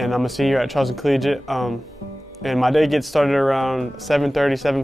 and I'm a senior at Charleston Collegiate. Um, and my day gets started around 7.30,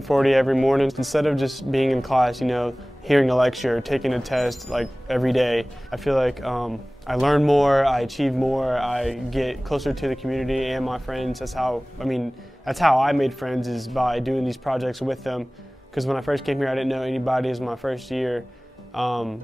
7.40 every morning. Instead of just being in class, you know, hearing a lecture, taking a test like every day, I feel like um, I learn more, I achieve more, I get closer to the community and my friends. That's how, I mean, that's how I made friends is by doing these projects with them. Because when I first came here, I didn't know anybody. It was my first year. Um,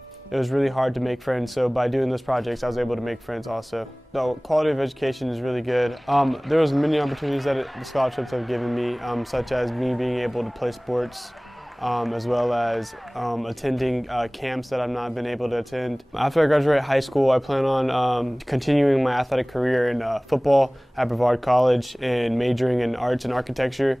it was really hard to make friends. So by doing those projects, I was able to make friends also. The quality of education is really good. Um, there was many opportunities that the scholarships have given me, um, such as me being able to play sports, um, as well as um, attending uh, camps that I've not been able to attend. After I graduate high school, I plan on um, continuing my athletic career in uh, football at Brevard College and majoring in arts and architecture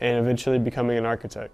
and eventually becoming an architect.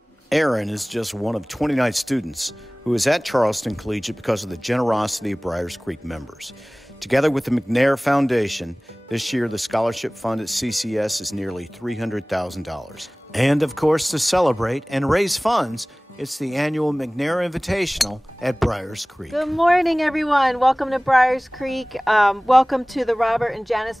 Aaron is just one of 29 students who is at Charleston Collegiate because of the generosity of Briars Creek members. Together with the McNair Foundation, this year the scholarship fund at CCS is nearly $300,000. And of course, to celebrate and raise funds, it's the annual McNair Invitational at Briars Creek. Good morning, everyone. Welcome to Briars Creek. Um, welcome to the Robert and Janice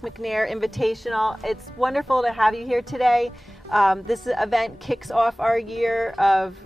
McNair Invitational. It's wonderful to have you here today. Um, this event kicks off our year of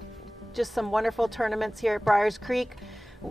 just some wonderful tournaments here at Briars Creek.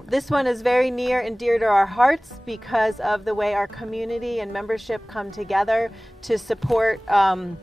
This one is very near and dear to our hearts because of the way our community and membership come together to support um,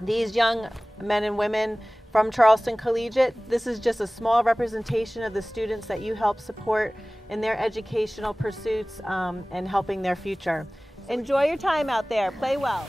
these young men and women from Charleston Collegiate. This is just a small representation of the students that you help support in their educational pursuits um, and helping their future. Enjoy your time out there. Play well.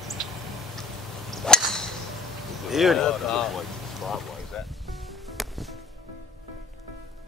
Beauty.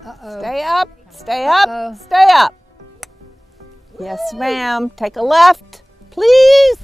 Stay up, stay up, stay up. Yes, ma'am. Take a left, please.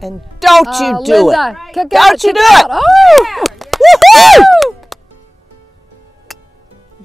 And don't you Uh, do Linda, it. kick Don't out, you kick do out. it. Oh! Woohoo!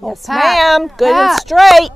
Oh, Yes, Pat, ma'am. Good and Pat. straight.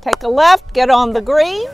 Take a left, get on the green.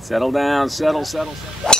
Settle down, settle, settle, settle.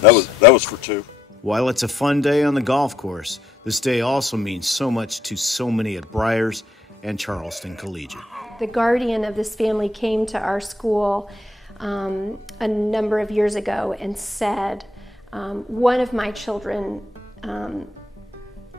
That was that was for two. While it's a fun day on the golf course, this day also means so much to so many at Briars and Charleston Collegiate. The guardian of this family came to our school um, a number of years ago and said, um, One of my children um,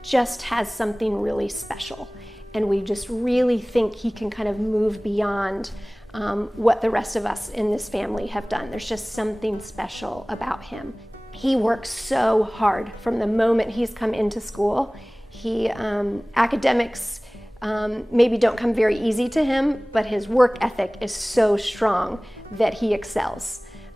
just has something really special, and we just really think he can kind of move beyond um, what the rest of us in this family have done. There's just something special about him. He works so hard from the moment he's come into school. He um, academics um, maybe don't come very easy to him, but his work ethic is so strong that he excels.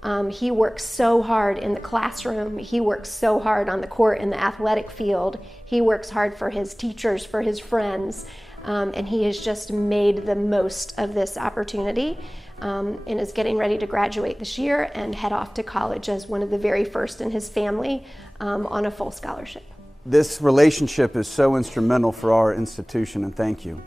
Um, he works so hard in the classroom. He works so hard on the court in the athletic field. He works hard for his teachers, for his friends, um, and he has just made the most of this opportunity um, and is getting ready to graduate this year and head off to college as one of the very first in his family um, on a full scholarship. This relationship is so instrumental for our institution, and thank you.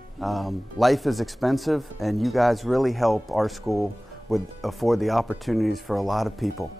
Um, life is expensive, and you guys really help our school with afford the opportunities for a lot of people.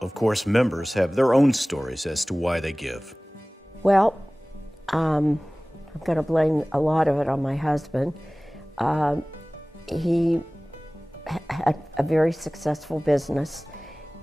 Of course, members have their own stories as to why they give. Well, um, I'm going to blame a lot of it on my husband. Um, he ha- had a very successful business,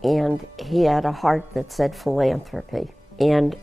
and he had a heart that said philanthropy. And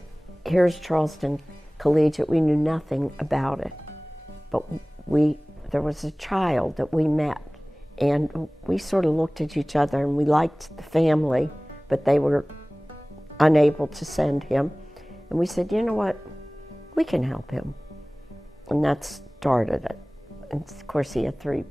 here's Charleston Collegiate. We knew nothing about it, but we there was a child that we met, and we sort of looked at each other and we liked the family, but they were unable to send him. And we said, you know what? We can help him. And that started it. And of course, he had three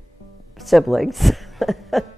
siblings.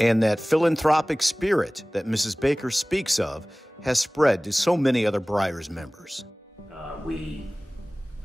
And that philanthropic spirit that Mrs. Baker speaks of has spread to so many other Briars members. Uh, we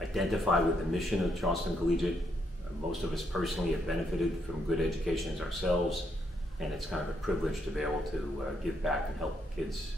identify with the mission of Charleston Collegiate. Uh, most of us personally have benefited from good educations ourselves, and it's kind of a privilege to be able to uh, give back and help kids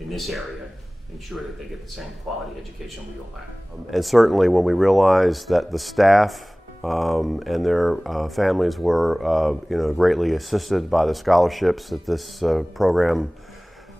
in this area ensure that they get the same quality education we all have. And certainly when we realize that the staff um, and their uh, families were, uh, you know, greatly assisted by the scholarships that this uh, program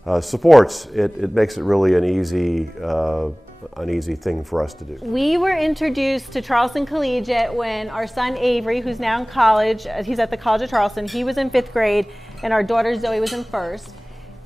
uh, supports, it, it makes it really an easy uh, an easy thing for us to do. We were introduced to Charleston Collegiate when our son Avery, who's now in college, uh, he's at the College of Charleston, he was in fifth grade, and our daughter Zoe was in first.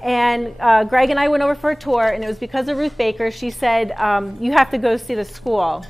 And Greg and I went over for a tour, and it was because of Ruth Baker. She said, um, You have to go see the school.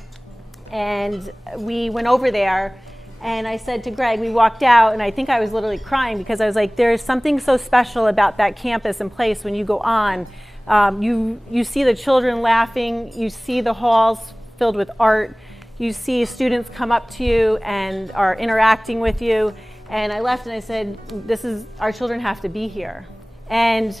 And we went over there, and I said to Greg, we walked out, and I think I was literally crying because I was like, There's something so special about that campus and place when you go on. Um, you, you see the children laughing, you see the halls filled with art, you see students come up to you and are interacting with you. And I left and I said, This is, our children have to be here. And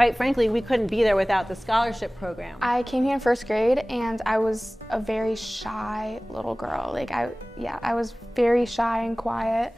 quite frankly, we couldn't be there without the scholarship program. I came here in first grade and I was a very shy little girl. Like I, yeah, I was very shy and quiet.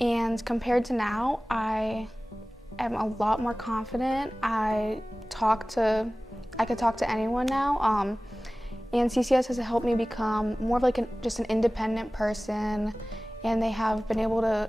And compared to now, I am a lot more confident. I talk to, I could talk to anyone now. Um, and CCS has helped me become more of like an, just an independent person and they have been able to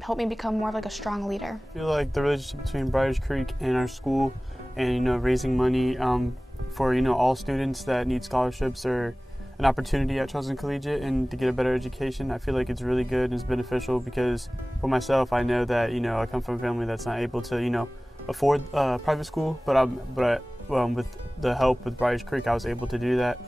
help me become more of like a strong leader. I feel like the relationship between Briars Creek and our school and you know raising money um, for you know all students that need scholarships or an opportunity at Charleston Collegiate and to get a better education. I feel like it's really good and it's beneficial because for myself, I know that you know I come from a family that's not able to you know afford uh, private school, but I'm but um, with the help with Briars Creek, I was able to do that.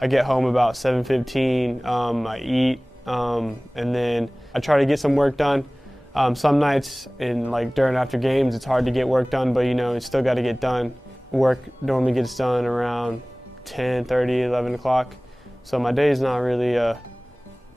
I get home about 7:15. Um, I eat, um, and then I try to get some work done. Um, some nights in like during after games, it's hard to get work done, but you know, it's still got to get done. Work normally gets done around 10, 30, 11 o'clock. So my day is not really uh,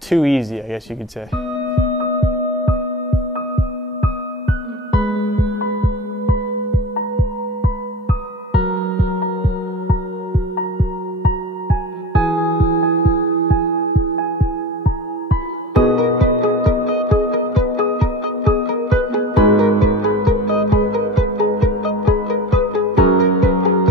too easy, I guess you could say.